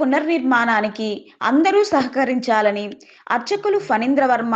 పునర్నిర్మాణానికి అందరూ సహకరించాలని అర్చకులు ఫణీంద్ర వర్మ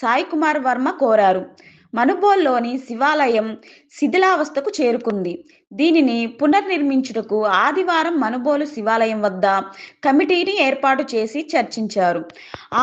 సాయి కుమార్ వర్మ కోరారు. మనుబోల్లోని శివాలయం శిథిలావస్థకు చేరుకుంది. దీనిని పునర్నిర్మించుటకు ఆదివారం మనుబోలు శివాలయం వద్ద కమిటీని ఏర్పాటు చేసి చర్చించారు.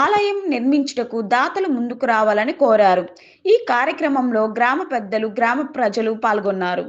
ఆలయం నిర్మించుటకు దాతలు ముందుకు రావాలని కోరారు. ఈ కార్యక్రమంలో గ్రామ పెద్దలు గ్రామ ప్రజలు పాల్గొన్నారు.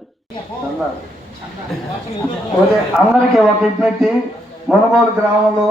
అందరికీ ఒక విజ్ఞప్తి. మునుగోలు గ్రామంలో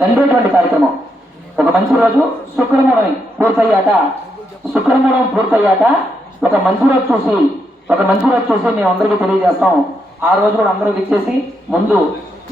రెండోటువంటి కార్యక్రమం. ఒక మంచి రోజు శుక్రమూఢం పూర్తయ్యాక శుక్రమూఢం పూర్తయ్యాక ఒక మంచి రోజు చూసి ఒక మంచి రోజు చూసి మేము అందరికీ తెలియజేస్తాం. ఆ రోజు కూడా అందరూ ఇచ్చేసి ముందు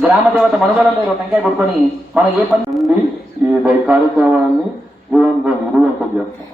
గ్రామ దేవత మనుగోళం మీరు టెంకాయ కొట్టుకొని మనం ఏ పని ఈ కార్యక్రమాన్ని విజయవంతం విజయవంతం చేస్తాం.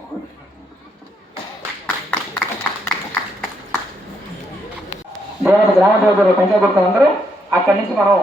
దేవత గ్రామ దేవత టెంకాయ కొట్టుకుని అందరూ అక్కడి నుంచి మనం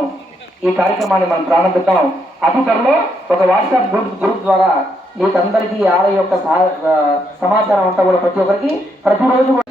ఈ కార్యక్రమాన్ని మనం ప్రారంభిద్దాం అతి త్వరలో ఒక వాట్సాప్ గ్రూప్ గ్రూప్ ద్వారా మీకు అందరికీ ఈ ఆలయ యొక్క సహా- ఆ, సమాచారం అంతా కూడా ప్రతి ఒక్కరికి ప్రతిరోజు కూడా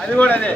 అది కూడా అదే.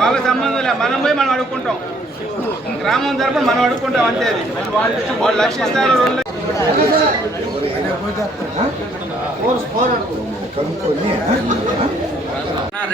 వాళ్ళ సంబంధం లేదు. మనం పోయి మనం అడుక్కుంటాం. గ్రామం తరపున మనం అడుక్కుంటాం అంతే అది. వాళ్ళు లక్ష ఇస్తారు రెండు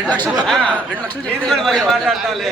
లక్షలు ఇది కూడా మరి మాట్లాడతాలే.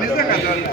నిజంగా చూడండి.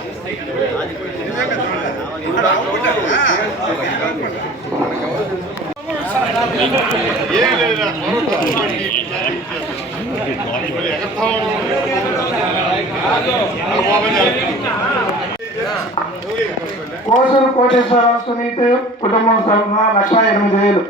కోసూరు కోటేశ్వర సునీత్ కుటుంబం తరఫున లక్ష ఎనిమిది వేలు.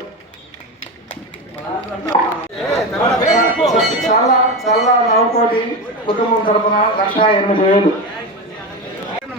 చల్ల చల్ల నవ్వుకోటి కుటుంబం తరఫున లక్ష ఎనిమిది వేలు.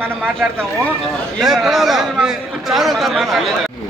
మనం మాట్లాడతాము.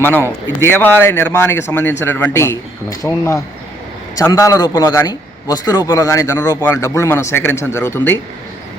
మనం దేవాలయ నిర్మాణానికి సంబంధించినటువంటి చందాల రూపంలో కానీ వస్తు రూపంలో కానీ ధన రూపంలో డబ్బులు మనం సేకరించడం జరుగుతుంది.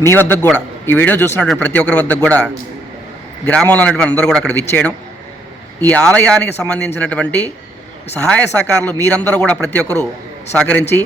మీ వద్దకు కూడా ఈ వీడియో చూసినటువంటి ప్రతి ఒక్కరి వద్దకు కూడా గ్రామంలో ఉన్నటువంటి అందరూ కూడా అక్కడ విచ్చేయడం. ఈ ఆలయానికి సంబంధించినటువంటి సహాయ సహకారాలు మీరందరూ కూడా ప్రతి ఒక్కరూ సహకరించి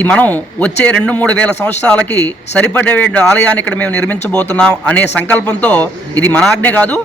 ఈ మనం వచ్చే రెండు మూడు వేల సంవత్సరాలకి సరిపడే ఆలయాన్ని ఇక్కడ మేము నిర్మించబోతున్నాం అనే సంకల్పంతో ఇది మన ఆజ్ఞ కాదు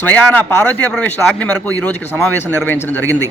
స్వయాన పార్వతీయ ప్రవేశ ఆజ్ఞ మేరకు ఈరోజు ఇక్కడ సమావేశం నిర్వహించడం జరిగింది.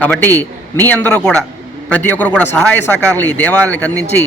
కాబట్టి మీ అందరూ కూడా ప్రతి ఒక్కరు కూడా సహాయ సహకారాలు ఈ దేవాలయానికి అందించి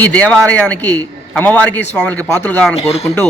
ఈ దేవాలయానికి అమ్మవారికి స్వాములకి పాత్రలు కావాలని కోరుకుంటూ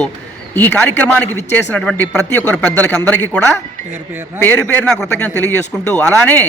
ఈ కార్యక్రమానికి విచ్చేసినటువంటి ప్రతి ఒక్కరు పెద్దలకి అందరికీ కూడా పేరు పేరున కృతజ్ఞత తెలియజేసుకుంటూ అలానే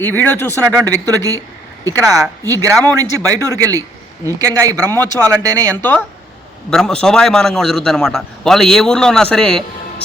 ఈ వీడియో చూస్తున్నటువంటి వ్యక్తులకి ఇక్కడ ఈ గ్రామం నుంచి బయటూరుకి వెళ్ళి ముఖ్యంగా ఈ బ్రహ్మోత్సవాలు అంటేనే ఎంతో బ్రహ్మ శోభాయమానంగా జరుగుతుంది అనమాట వాళ్ళు ఏ ఊర్లో ఉన్నా సరే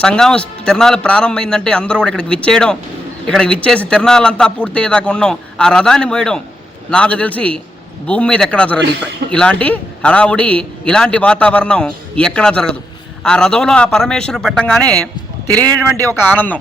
సంఘం తిరణాలు ప్రారంభమైందంటే అందరూ కూడా ఇక్కడికి విచ్చేయడం ఇక్కడికి విచ్చేసి తిరణాలంతా పూర్తయ్యేదాకా ఉండడం ఆ రథాన్ని మోయడం నాకు తెలిసి భూమి మీద ఎక్కడా జరగదు ఇలాంటి హడావుడి ఇలాంటి వాతావరణం ఎక్కడా జరగదు. ఆ రథంలో ఆ పరమేశ్వరుడు పెట్టంగానే తెలియనటువంటి ఒక ఆనందం.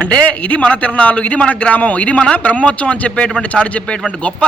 అంటే ఇది మన తిరణాలు ఇది మన గ్రామం ఇది మన బ్రహ్మోత్సవం అని చెప్పేటువంటి చాటు చెప్పేటువంటి గొప్ప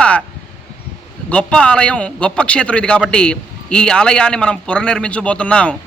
గొప్ప ఆలయం గొప్ప క్షేత్రం ఇది కాబట్టి ఈ ఆలయాన్ని మనం పునర్నిర్మించబోతున్నాం.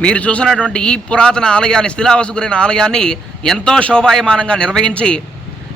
మీరు చూసినటువంటి ఈ పురాతన ఆలయాన్ని శిలావసు గురైన ఆలయాన్ని ఎంతో శోభాయమానంగా నిర్వహించి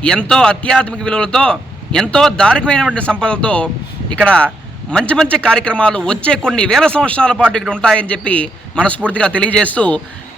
ఎంతో అత్యాత్మిక విలువలతో ఎంతో దారికమైనటువంటి సంపదలతో ఇక్కడ మంచి మంచి కార్యక్రమాలు వచ్చే కొన్ని వేల సంవత్సరాల పాటు ఇక్కడ ఉంటాయని చెప్పి మనస్ఫూర్తిగా తెలియజేస్తూ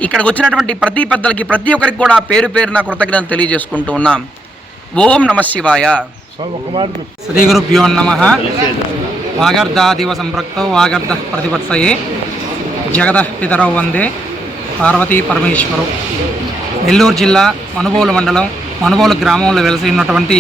ఇక్కడికి వచ్చినటువంటి ప్రతి పెద్దలకి ప్రతి ఒక్కరికి కూడా పేరు పేరున కృతజ్ఞతలు తెలియజేసుకుంటూ ఉన్నాం. ఓం నమ శివాయ. శ్రీ గురుభ్యో నమ. వాగర్ధాదివ సంపృక్తౌ వాగర్ధ ప్రతిపత్సయే. జగద పితరౌ వందే పార్వతీ పరమేశ్వరు. నెల్లూరు జిల్లా మనుబోలు మండలం మనుబోలు గ్రామంలో వెలసి ఉన్నటువంటి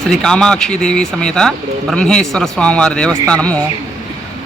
శ్రీ కామాక్షిదేవి సమేత బ్రహ్మేశ్వర స్వామివారి దేవస్థానము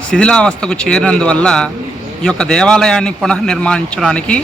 శిథిలావస్థకు చేరినందువల్ల ఈ యొక్క దేవాలయాన్ని పునఃనిర్మించడానికి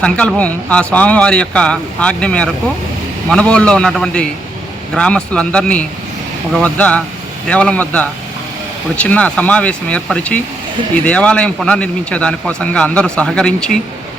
సంకల్పం ఆ స్వామివారి యొక్క ఆజ్ఞ మేరకు మనుబోలులో ఉన్నటువంటి గ్రామస్తులందరినీ ఒక వద్ద దేవాలయం వద్ద ఒక చిన్న సమావేశం ఏర్పరిచి ఈ దేవాలయం పునర్నిర్మించే దానికోసంగా అందరూ సహకరించి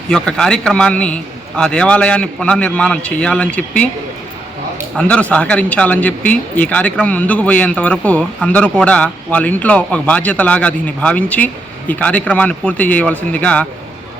ఈ యొక్క కార్యక్రమాన్ని ఆ దేవాలయాన్ని పునర్నిర్మాణం చేయాలని చెప్పి అందరూ సహకరించాలని చెప్పి ఈ కార్యక్రమం ముందుకు పోయేంత వరకు అందరూ కూడా వాళ్ళ ఇంట్లో ఒక బాధ్యతలాగా దీన్ని భావించి ఈ కార్యక్రమాన్ని పూర్తి చేయవలసిందిగా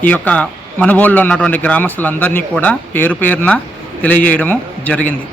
ఈ యొక్క మనుబోల్లో ఉన్నటువంటి గ్రామస్తులందరినీ కూడా పేరు పేరున తెలియజేయడము జరిగింది.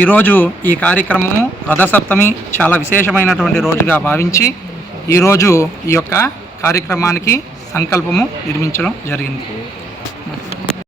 ఈరోజు ఈ కార్యక్రమము రథసప్తమి చాలా విశేషమైనటువంటి రోజుగా భావించి ఈరోజు ఈ యొక్క కార్యక్రమానికి సంకల్పము నిర్మించడం జరిగింది.